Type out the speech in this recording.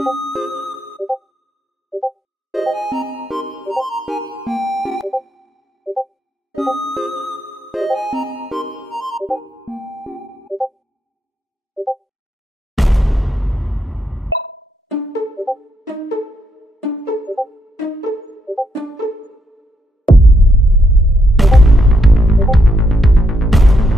you